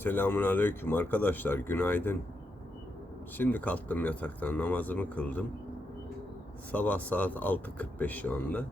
Selamun aleyküm arkadaşlar günaydın. Şimdi kalktım yataktan namazımı kıldım. Sabah saat 6.45 şu anda.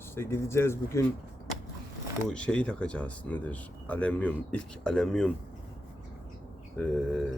İşte gideceğiz bugün bu şeyi takacağız nedir? Alüminyum ilk alüminyum eee,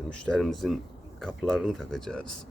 müşterimizin kapılarını takacağız.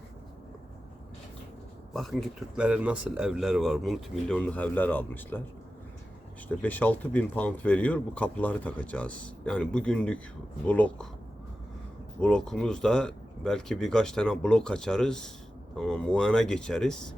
Bakın ki Türklere nasıl evler var. Multimilyonluk evler almışlar. İşte 5-6 bin pound veriyor bu kapıları takacağız. Yani bugünlük blok blokumuzda belki birkaç tane blok açarız. Tamam muayene geçeriz.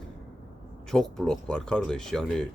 Çok blok var kardeş yani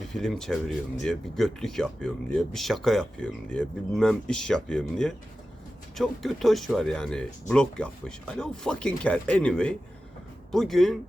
bir film çeviriyorum diye, bir götlük yapıyorum diye, bir şaka yapıyorum diye, bilmem iş yapıyorum diye. Çok kötü hoş var yani blok yapmış. I don't fucking care. Anyway bugün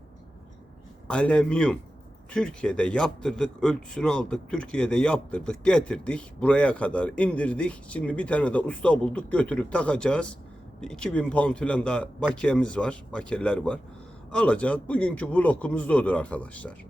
alüminyum Türkiye'de yaptırdık, ölçüsünü aldık, Türkiye'de yaptırdık, getirdik, buraya kadar indirdik. Şimdi bir tane de usta bulduk, götürüp takacağız. Bir 2000 pound falan da bakiyemiz var, bakiyeler var. Alacağız. Bugünkü blokumuz da odur arkadaşlar.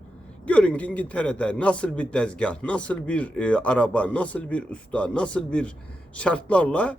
Görün ki İngiltere'de nasıl bir tezgah, nasıl bir e, araba, nasıl bir usta, nasıl bir şartlarla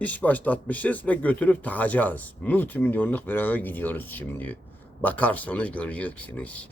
iş başlatmışız ve götürüp takacağız. Multimilyonluk bir eve gidiyoruz şimdi. Bakarsanız göreceksiniz.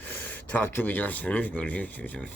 Takip ederseniz göreceksiniz.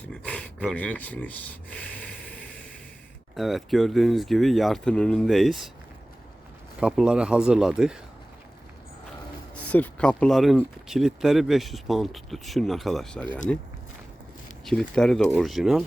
Göreceksiniz. Evet gördüğünüz gibi yartın önündeyiz. Kapıları hazırladık. Sırf kapıların kilitleri 500 pound tuttu. Düşünün arkadaşlar yani. Kilitleri de orijinal.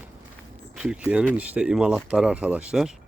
Türkiye'nin işte imalatları arkadaşlar.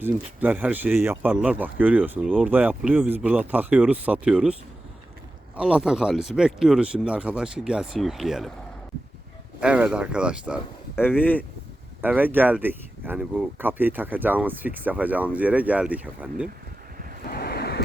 Bizim Türkler her şeyi yaparlar. Bak görüyorsunuz orada yapılıyor. Biz burada takıyoruz, satıyoruz. Allah'tan halisi. Bekliyoruz şimdi arkadaş ki gelsin yükleyelim. Evet arkadaşlar. Evi eve geldik. Yani bu kapıyı takacağımız, fix yapacağımız yere geldik efendim.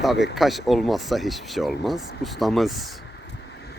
Tabii kaş olmazsa hiçbir şey olmaz. Ustamız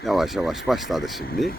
yavaş yavaş başladı şimdi.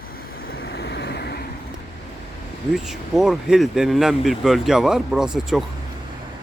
Witchmore Hill denilen bir bölge var. Burası çok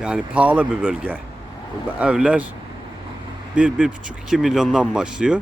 yani pahalı bir bölge. Burada evler 1-1,5-2 milyondan başlıyor.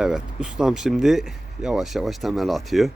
Evet, ustam şimdi yavaş yavaş temel atıyor.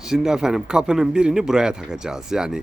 Şimdi efendim kapının birini buraya takacağız. Yani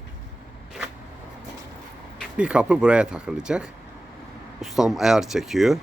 bir kapı buraya takılacak. Ustam ayar çekiyor.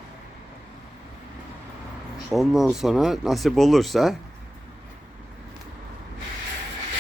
Ondan sonra nasip olursa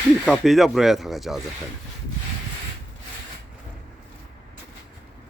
bir kapıyı da buraya takacağız efendim.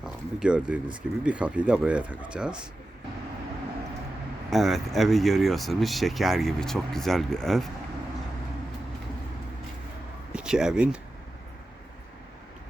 Tamam mı? Gördüğünüz gibi bir kapıyı da buraya takacağız. Evet evi görüyorsunuz şeker gibi çok güzel bir ev. İki evin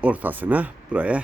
ortasına buraya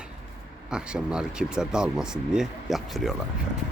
akşamları kimse dalmasın diye yaptırıyorlar efendim.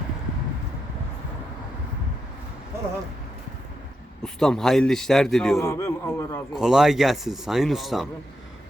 Ustam hayırlı işler diliyorum. Abim Allah razı olsun. Kolay gelsin sayın ustam.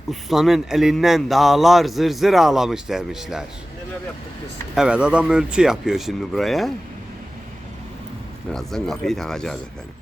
Ustanın elinden dağlar zır zır ağlamış demişler. Neler yaptık biz? Evet adam ölçü yapıyor şimdi buraya. Birazdan kapıyı takacağız efendim.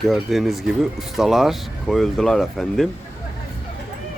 Gördüğünüz gibi ustalar koyuldular efendim.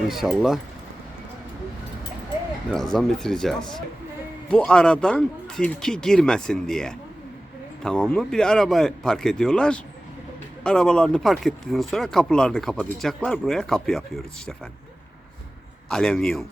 İnşallah birazdan bitireceğiz. Bu aradan tilki girmesin diye. Tamam mı? Bir araba park ediyorlar. Arabalarını park ettikten sonra kapılarını kapatacaklar. Buraya kapı yapıyoruz işte efendim. Alüminyum.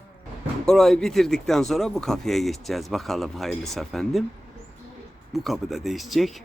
Orayı bitirdikten sonra bu kapıya geçeceğiz. Bakalım hayırlısı efendim. Bu kapı da değişecek.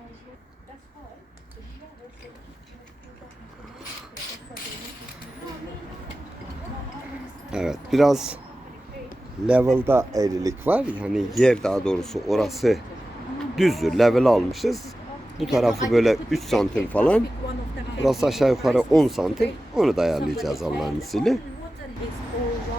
Evet biraz level'da eğrilik var. Yani yer daha doğrusu orası düzdür. Level almışız. Bu tarafı böyle 3 santim falan. Burası aşağı yukarı 10 santim. Onu da ayarlayacağız Allah'ın izniyle.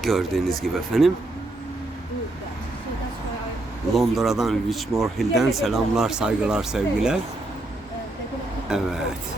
Gördüğünüz gibi efendim. Londra'dan Witchmore Hill'den selamlar, saygılar, sevgiler. Evet.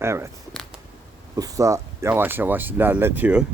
Evet. Usta yavaş yavaş ilerletiyor.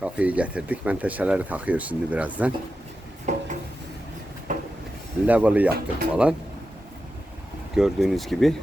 Kapıyı getirdik. Menteşeleri takıyor şimdi birazdan. Level'ı yaptık falan. Gördüğünüz gibi.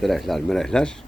Direkler mürekler.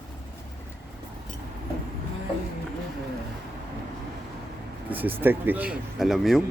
This is teknik alüminyum.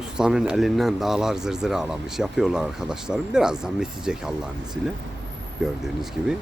Ustanın elinden dağlar zırzır ağlamış. Yapıyorlar arkadaşlarım. Birazdan bitecek Allah'ın izniyle. Gördüğünüz gibi.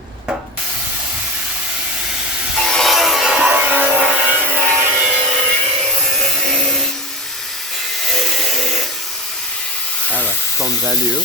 Evet son value.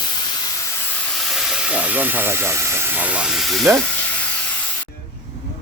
Birazdan takacağız Allah'ın izniyle.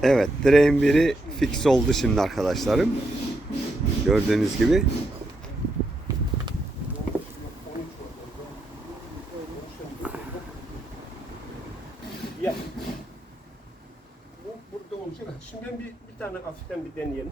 Evet direğin biri fix oldu şimdi arkadaşlarım. Gördüğünüz gibi. Bu burada olacak. Şimdi bir, bir tane hafiften bir deneyelim.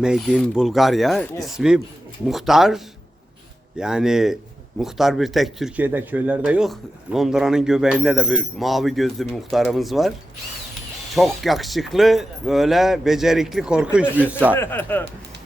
Made in Bulgarya. ismi Muhtar. Yani Muhtar bir tek Türkiye'de köylerde yok. Londra'nın göbeğinde de bir mavi gözlü muhtarımız var. Çok yakışıklı, böyle becerikli, korkunç bir usta.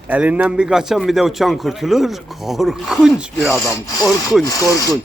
Elinden bir kaçan bir de uçan kurtulur. Korkunç bir adam. Korkunç, korkunç.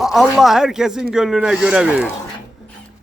Allah herkesin gönlüne göre verir.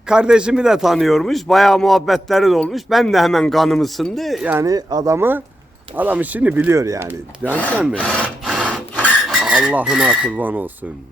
Kardeşimi de tanıyormuş. Bayağı muhabbetleri de olmuş. Ben de hemen kanım ısındı. Yani adamı adam işini biliyor yani. Cansan mı? Allah'ına kurban olsun.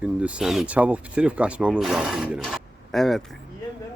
Gündüz senin. Çabuk bitirip kaçmamız lazım yine. Evet.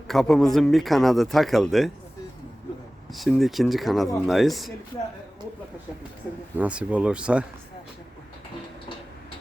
Kapımızın bir kanadı takıldı. Şimdi ikinci kanadındayız. Nasip olursa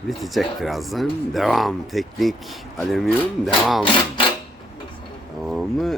bitecek birazdan. Devam. Teknik alüminyum devam. Tamam mı?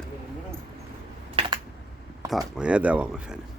Takmaya devam efendim.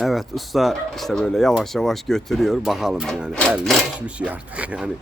Evet usta işte böyle yavaş yavaş götürüyor bakalım yani eline düşmüş artık yani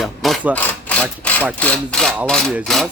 yapmazsa bak bakiyemizi de alamayacağız.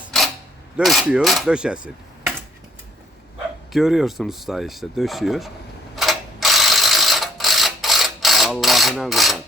Döşüyor döşesin. Görüyorsun usta işte döşüyor. Allah'ına güzel.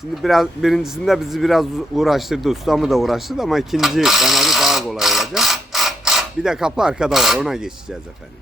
Şimdi biraz birincisinde bizi biraz uğraştırdı ustamı da uğraştırdı ama ikinci kanadı daha kolay olacak. Bir de kapı arkada var ona geçeceğiz efendim.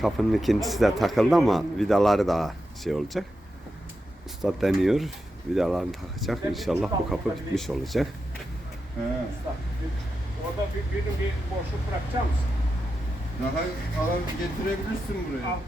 Kapının ikincisi de takıldı ama vidaları daha şey olacak. Usta deniyor. Vidalarını takacak. İnşallah bu kapı bitmiş olacak. Orada bir, bir, bir boşluk bırakacak mısın? Daha alan getirebilirsin buraya.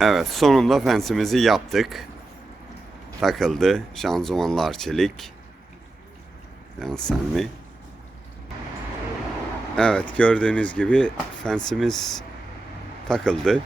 Evet sonunda fensimizi yaptık. Takıldı. Şanzımanlar çelik. Yansın mi? Evet gördüğünüz gibi fensimiz takıldı.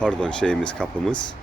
Pardon şeyimiz kapımız.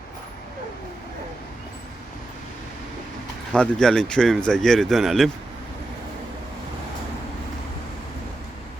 Hadi gelin köyümüze geri dönelim.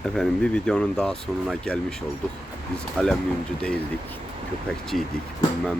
Efendim bir videonun daha sonuna gelmiş olduk. Biz alüminyumcu değildik, köpekçiydik, bilmem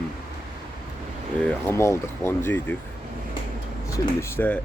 e, hamaldık, oncuydık. Şimdi işte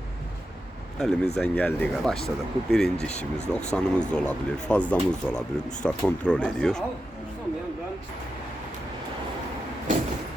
elimizden geldiği başladık. Bu birinci işimiz. 90'ımız da olabilir, fazlamız da olabilir. Usta kontrol ediyor.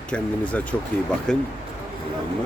Kendinize çok iyi bakın. Tamam mı?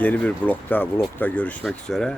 Yeni bir blokta, vlogda görüşmek üzere.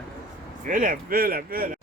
böyle böyle böyle.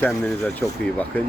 Kendinize çok iyi bakın.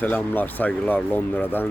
Selamlar, saygılar Londra'dan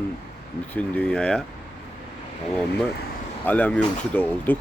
bütün dünyaya. Tamam mı? Alüminyumcu da olduk.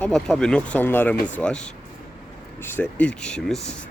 Ama tabii noksanlarımız var. İşte ilk işimiz.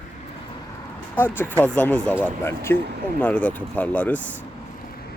Azıcık fazlamız da var belki. Onları da toparlarız.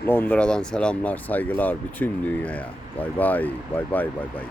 Londra'dan selamlar, saygılar bütün dünyaya. Bay bay, bay bay, bay bay.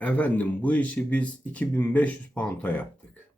Efendim bu işi biz 2500 pound'a yaptık.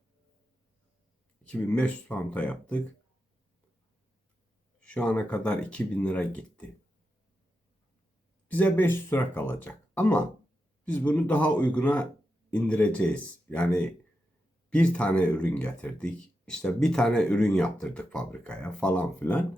2500 pound'a yaptık. Şu ana kadar 2000 lira gitti. Bize 500 lira kalacak. Ama biz bunu daha uyguna indireceğiz. Yani bir tane ürün getirdik. İşte bir tane ürün yaptırdık fabrikaya falan filan.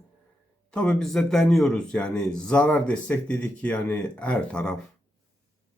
Tabii biz de deniyoruz yani zarar desek dedik ki yani her taraf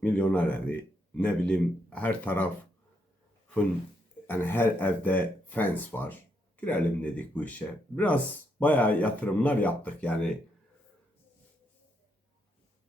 milyoner evi ne bileyim her tarafın yani her evde fence var. Girelim dedik bu işe. Biraz bayağı yatırımlar yaptık yani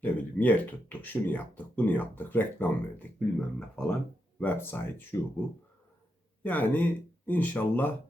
ne bileyim yer tuttuk, şunu yaptık, bunu yaptık, reklam verdik bilmem ne falan. Website şu bu. Yani inşallah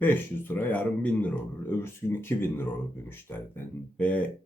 500 lira yarın 1000 lira olur. Öbürsü gün 2000 lira olur bir müşteriden. Ve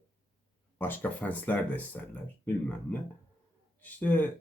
başka fensler de isterler bilmem ne. İşte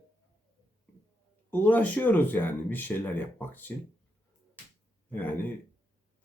uğraşıyoruz yani bir şeyler yapmak için. Yani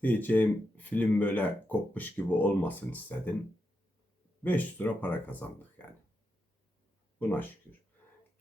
diyeceğim film böyle kopmuş gibi olmasın istedim. 500 lira para kazandık yani. Buna şükür.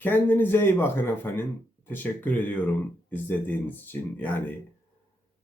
Kendinize iyi bakın efendim. Teşekkür ediyorum izlediğiniz için. Yani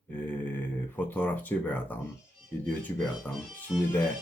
eee, fotoğrafçı bir adam, videocu bir adam. Şimdi de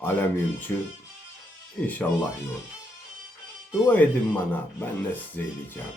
alüminyumcu. İnşallah iyi olur. Dua edin bana. Ben de size edeceğim.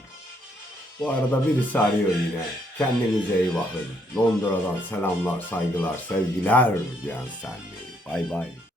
Bu arada birisi arıyor yine. Kendinize iyi bakın. Londra'dan selamlar, saygılar, sevgiler diyen sen Bay bay.